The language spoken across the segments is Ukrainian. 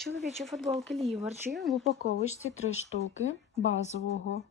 Чоловічі футболки Ліверджі в упаковочці 3 штуки базового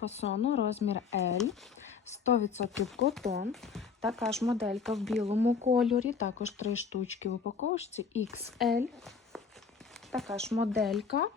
фасону, розмір L, 100% котон. Така ж моделька в білому кольорі, також 3 штучки в упаковочці XL. Така ж моделька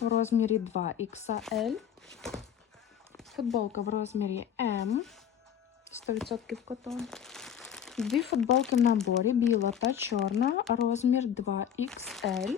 в розмірі 2XL. Футболка в розмірі M, 100% котон. Дві футболки в наборі, біла та чорна, розмір 2XL.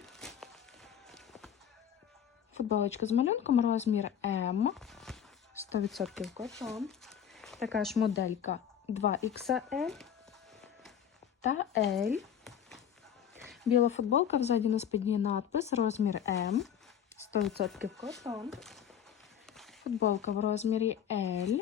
Футболочка з малюнком, розмір М, 100% котон. Така ж моделька 2XL та L. Біла футболка, взаді на спині надпис, розмір М, 100% котон. Футболка в розмірі L,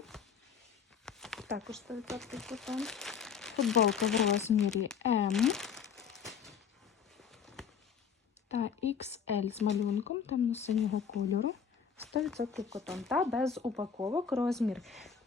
також 100% котон. Футболка в розмірі М та XL з малюнком темно-синього кольору. 100% котон. Та без упаковок розмір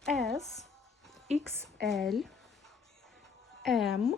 S, XL, M,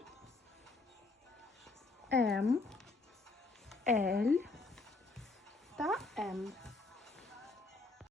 M, L та M.